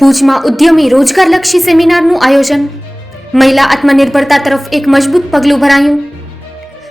ભુજમાં ઉદ્યમી રોજગારલક્ષી સેમિનારનું આયોજન. મહિલા આત્મનિર્ભરતા તરફ એક મજબૂત પગલું ભરાયું.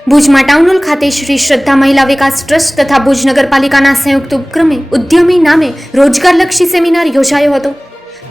ભુજમાં ટાઉનહોલ ખાતે શ્રી શ્રદ્ધા મહિલા વિકાસ ટ્રસ્ટ તથા ભુજ નગરપાલિકાના સંયુક્ત ઉપક્રમે ઉદ્યમી નામે રોજગારલક્ષી સેમિનાર યોજાયો હતો.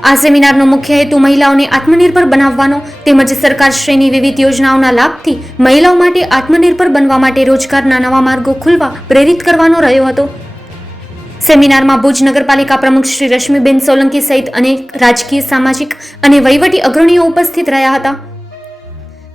આ સેમિનારનો મુખ્ય હેતુ મહિલાઓને આત્મનિર્ભર બનાવવાનો તેમજ સરકારશ્રીની વિવિધ યોજનાઓના લાભથી મહિલાઓ માટે આત્મનિર્ભર બનવા માટે રોજગારના નવા માર્ગો ખુલવા પ્રેરિત કરવાનો રહ્યો હતો. સેમિનારમાં ભુજ નગરપાલિકા પ્રમુખ શ્રી રશ્મિબેન સોલંકી સહિત અનેક રાજકીય, સામાજિક અને વહીવટી અગ્રણીઓ ઉપસ્થિત રહ્યા હતા.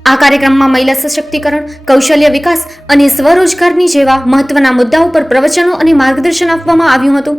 આ કાર્યક્રમમાં મહિલા સશક્તિકરણ, કૌશલ્ય વિકાસ અને સ્વરોજગારની જેવા મહત્વના મુદ્દાઓ પર પ્રવચનો અને માર્ગદર્શન આપવામાં આવ્યું હતું.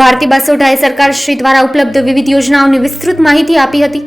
ભારતી બાસોઢાએ સરકાર શ્રી દ્વારા ઉપલબ્ધ વિવિધ યોજનાઓની વિસ્તૃત માહિતી આપી હતી.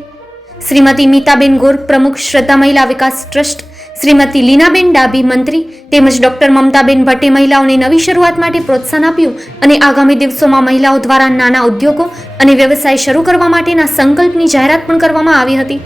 શ્રીમતી મીતાબેન ગોર, પ્રમુખ શ્રદ્ધા મહિલા વિકાસ ટ્રસ્ટ શ્રીમતી લીનાબેન ડાબી મંત્રી તેમજ ડોક્ટર મમતાબેન ભટ્ટે મહિલાઓને નવી શરૂઆત માટે પ્રોત્સાહન આપ્યું અને આગામી દિવસોમાં મહિલાઓ દ્વારા નાના ઉદ્યોગો અને વ્યવસાય શરૂ કરવા માટેના સંકલ્પની જાહેરાત પણ કરવામાં આવી હતી.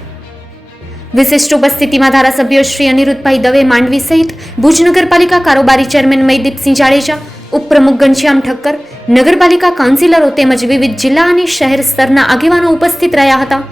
વિશિષ્ટ ઉપસ્થિતિમાં ધારાસભ્યો શ્રી અનિરુદ્ધભાઈ દવે માંડવી સહિત ભુજ નગરપાલિકા કારોબારી ચેરમેન મયદીપસિંહ જાડેજા, ઉપપ્રમુખ ઘનશ્યામ ઠક્કર, નગરપાલિકા કાઉન્સિલરો તેમજ વિવિધ જિલ્લા અને શહેર સ્તરના આગેવાનો ઉપસ્થિત રહ્યા હતા.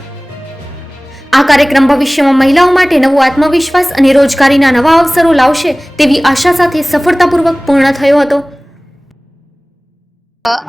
આ કાર્યક્રમ ભવિષ્યમાં મહિલાઓ માટે નવો આત્મવિશ્વાસ અને રોજગારીના નવા અવસરો લાવશે તેવી આશા સાથે સફળતાપૂર્વક પૂર્ણ થયો હતો.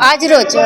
આજરોજ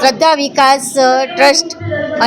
શ્રદ્ધા વિકાસ ટ્રસ્ટ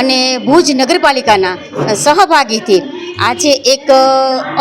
અને ભુજ નગરપાલિકાના સહભાગીથી આજે એક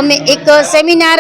અમે એક સેમિનાર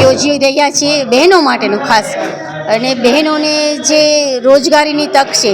યોજી રહ્યા છીએ બહેનો માટેનું ખાસ. અને બહેનોને જે રોજગારીની તક છે,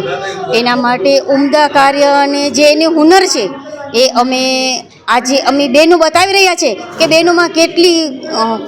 એના માટે ઉમદા કાર્ય અને જે એને હુનર છે એ અમે આજે અમે બહેનો બતાવી રહ્યા છે કે બહેનોમાં કેટલી અ,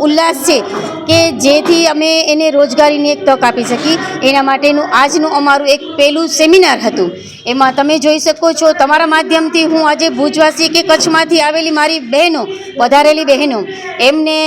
ઉલ્લાસ છે કે જેથી અમે એને રોજગારીની એક તક આપી શકી એના માટેનું આજનું અમારું એક પહેલું સેમિનાર હતું. એમાં તમે જોઈ શકો છો તમારા માધ્યમથી હું આજે ભુજવાસી કે કચ્છમાંથી આવેલી મારી બહેનો વધારેલી બહેનો એમને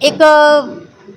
એક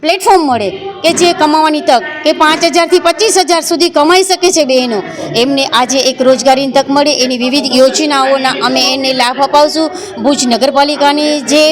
પ્લેટફોર્મ મળે કે જે કમાવાની તક કે પાંચ હજારથી પચીસ હજાર સુધી કમાઈ શકે છે બહેનો. એમને આજે એક રોજગારીની તક મળે એની વિવિધ યોજનાઓના અમે એને લાભ અપાવશું. ભુજ નગરપાલિકાની જે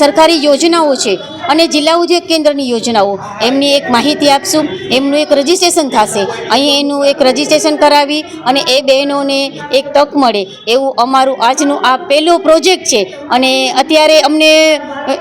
સરકારી યોજનાઓ છે અને જિલ્લા ઉદ્યોગ કેન્દ્રની યોજનાઓ. એમની એક માહિતી આપશું. એમનું એક રજિસ્ટ્રેશન થશે. અહીં એનું એક રજિસ્ટ્રેશન કરાવી અને એ બહેનોને એક તક મળે. એવું અમારું આજનું આ પહેલો પ્રોજેક્ટ છે. અને અત્યારે અમને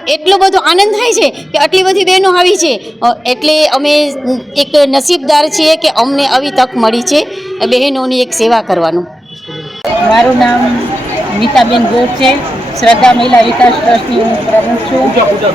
એટલો બધો આનંદ થાય છે કે આટલી બધી બહેનો આવી છે. એટલે અમે એક નસીબદાર છીએ કે અમને આવી તક મળી છે બહેનોની એક સેવા કરવાનું. મારું નામ મીતાબેન ગોપ છે. શ્રદ્ધા મહિલા વિકાસ ટ્રસ્ટની હું પ્રમુખ છું.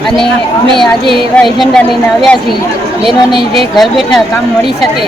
અને અમે આજે એવા એજન્ડા લઈને આવ્યા છીએ બહેનોને જે ઘર બેઠા કામ મળી શકે,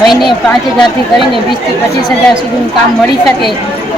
મહિને પાંચ હજારથી કરીને વીસથી પચીસ હજાર સુધીનું કામ મળી શકે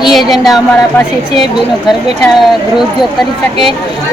એ એજન્ડા અમારા પાસે છે. બહેનો ઘર બેઠા ગૃહ ઉદ્યોગ કરી શકે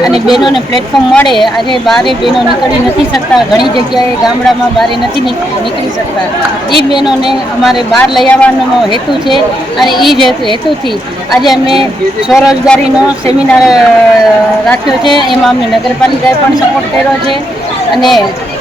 અને બહેનોને પ્લેટફોર્મ મળે. આજે બહારે બહેનો નીકળી નથી શકતા, ઘણી જગ્યાએ ગામડામાં બહારે નથી નીકળી શકતા. એ બહેનોને અમારે બહાર લઈ આવવાનો હેતુ છે અને એ જ હેતુથી આજે અમે સ્વરોજગારીનો સેમિનાર રાખ્યો છે. એમાં અમને નગરપાલિકાએ પણ સપોર્ટ કર્યો છે. અને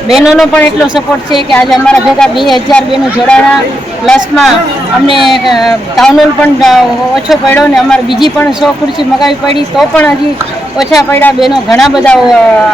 બહેનોનો પણ એટલો સપોર્ટ છે કે આજે અમારા ભેગા બે હજાર બહેનો જોડાણા. પ્લસમાં અમને ટાઉનોલ પણ ઓછો પડ્યો ને અમારે બીજી પણ સો ખુરશી મગાવી પડી. તો પણ હજી ઓછા પડ્યા. બહેનો ઘણા બધા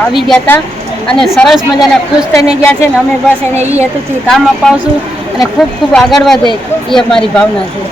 આવી ગયા હતા. અને સરસ મજાના ખુશ થઈને ગયા છે ને અમે બસ એને એ હેતુથી કામ અપાવશું અને ખૂબ ખૂબ આગળ વધે એ અમારી ભાવના છે.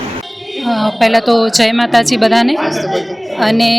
પહેલાં તો જય માતાજી બધાને. અને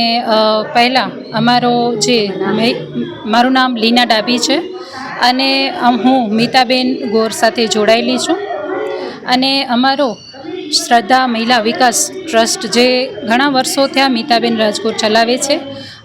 પહેલાં અમારો જે મારું નામ લીના ડાબી છે. અને હું મીતાબેન ગોર સાથે જોડાયેલી છું. અને અમારો શ્રદ્ધા મહિલા વિકાસ ટ્રસ્ટ જે ઘણા વર્ષો થયા મીતાબેન રાજકોટ ચલાવે છે.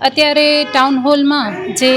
અત્યારે ટાઉન હોલમાં જે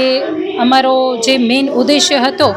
અમારો જે મેઇન ઉદ્દેશ્ય હતો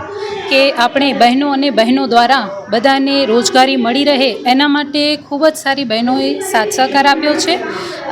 કે આપણે બહેનો અને બહેનો દ્વારા બધાને રોજગારી મળી રહે એના માટે ખૂબ જ સારી બહેનોએ સાથ સહકાર આપ્યો છે.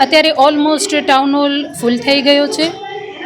અત્યારે ઓલમોસ્ટ ટાઉન હોલ ફૂલ થઈ ગયો છે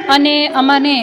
અને અમાને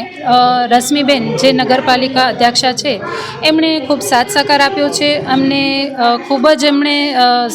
રશ્મિબેન જે નગરપાલિકા અધ્યક્ષા છે, એમણે ખૂબ સાથ સહકાર આપ્યો છે. અમને ખૂબ જ એમણે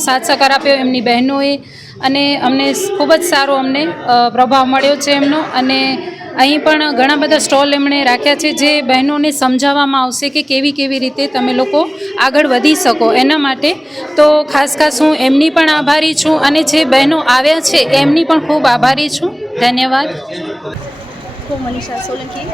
સાથ સહકાર આપ્યો એમની બહેનોએ અને અમને ખૂબ જ સારો અમને પ્રભાવ મળ્યો છે એમનો અને અહીં પણ ઘણા બધા સ્ટોલ એમણે રાખ્યા છે જે બહેનોને સમજાવવામાં આવશે કે કેવી કેવી રીતે તમે લોકો આગળ વધી શકો એના માટે. તો ખાસ ખાસ હું એમની પણ આભારી છું અને જે બહેનો આવ્યા છે એમની પણ ખૂબ આભારી છું. ધન્યવાદ. હું મનીષા સોલંકી,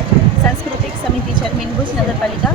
સાંસ્કૃતિક સમિતિ ચેરમેન ભુજ નગરપાલિકા.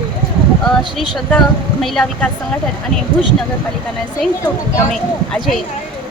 શ્રી શ્રદ્ધા મહિલા વિકાસ સંગઠન અને ભુજ નગરપાલિકાના સંયુક્ત ઉપક્રમે આજે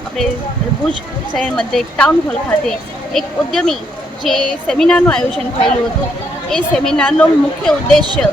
આપણે ભુજ શહેર મધ્ય ટાઉન હોલ ખાતે એક ઉદ્યમી જે સેમિનારનું આયોજન થયેલું હતું, એ સેમિનારનો મુખ્ય ઉદ્દેશ્ય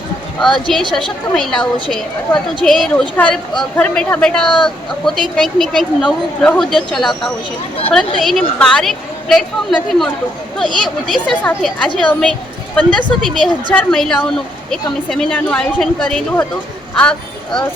જે સશક્ત મહિલાઓ છે અથવા તો જે રોજગાર ઘર બેઠા બેઠા પોતે કંઈક ને કંઈક નવું ગ્રહ ઉદ્યોગ ચલાવતા હોય છે. પરંતુ એને બારે પ્લેટફોર્મ નથી મળતું. તો એ ઉદ્દેશ્ય સાથે આજે અમે પંદરસોથી બે હજાર મહિલાઓનું એક અમે સેમિનારનું આયોજન કરેલું હતું. આ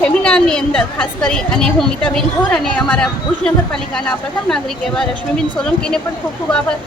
સેમિનારની અંદર ખાસ કરી અને હું મિતાબેન ઘોર અને અમારા ભુજ નગરપાલિકાના પ્રથમ નાગરિક એવા રશ્મિબેન સોલંકીને પણ ખૂબ ખૂબ આભાર.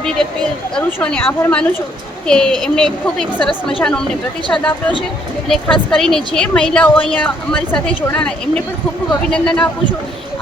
અભિવ્યક્ત કરું છું અને આભાર માનું છું કે એમણે ખૂબ એક સરસ મજાનો અમને પ્રતિસાદ આપ્યો છે. અને ખાસ કરીને જે મહિલાઓ અહીંયા અમારી સાથે જોડાણા, એમને પણ ખૂબ ખૂબ અભિનંદન આપું છું.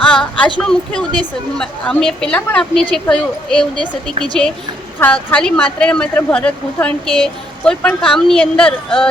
આ આજનો મુખ્ય ઉદ્દેશ, અમે પહેલાં પણ આપને જે કહ્યું, એ ઉદ્દેશ હતી કે જે ખાલી માત્ર ને માત્ર ભરત ગૂંથણ કે કોઈ પણ કામની અંદર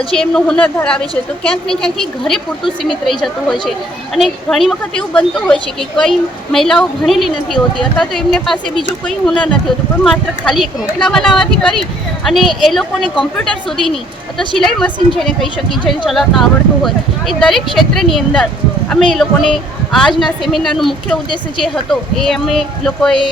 જે એમનું હુનર ધરાવે છે, તો ક્યાંક ને ક્યાંક એ ઘરે પૂરતું સીમિત રહી જતું હોય છે. અને ઘણી વખત એવું બનતું હોય છે કે કઈ મહિલાઓ ભણેલી નથી હોતી અથવા તો એમને પાસે બીજું કોઈ હુનર નથી હોતું, પણ માત્ર ખાલી એક રોટલા બનાવવાથી કરી અને એ લોકોને કોમ્પ્યુટર સુધીની અથવા સિલાઈ મશીન જેને કહી શકીએ, જેને ચલાવતા આવડતું હોય. એ દરેક ક્ષેત્રની અંદર અમે એ લોકોને આજના સેમિનારનો મુખ્ય ઉદ્દેશ્ય જે હતો, એ અમે લોકોએ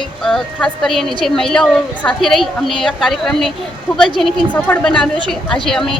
ખાસ કરીને જે મહિલાઓ સાથે રહી અમને આ કાર્યક્રમને ખૂબ જ જેને કંઈક સફળ બનાવ્યો. છે. આજે અમે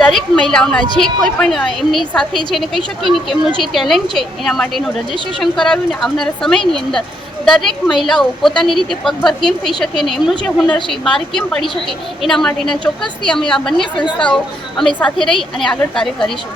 દરેક મહિલાઓના જે કોઈ પણ એમની સાથે જેને કહી શકીએ ને કે એમનું જે ટેલેન્ટ છે, એના માટેનું રજિસ્ટ્રેશન કરાવ્યું ને આવનારા સમયની અંદર દરેક મહિલાઓ પોતાની રીતે પગભર કેમ થઈ શકે ને એમનું જે હુનર છે, એ બહાર કેમ પડી શકે, એના માટેના ચોક્કસથી અમે આ બંને સંસ્થાઓ અમે સાથે રહી અને આગળ કાર્ય કરીશું.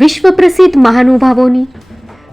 વિશ્વ પ્રસિદ્ધ મહાનુભાવોની